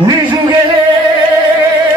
Índio guerreiro,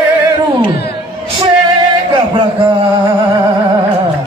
chega pra cá.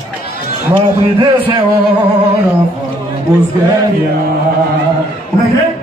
Madre Deus é hora, vamos guerrear. Como é que é?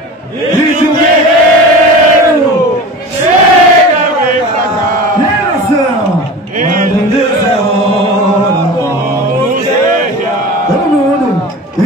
Guerreiro, chega pra cá. Aí, nação? Madre Deus é hora, vamos guerrear. Todo mundo,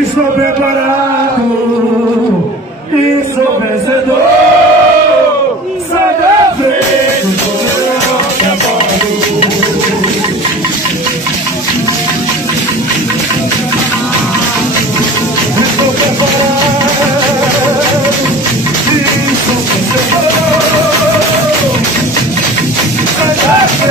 estou preparado, e sou vencedor.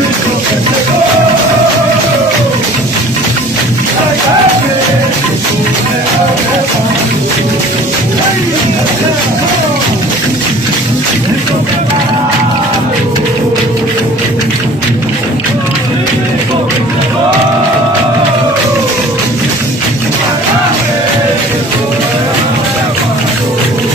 Let's go,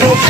Oh!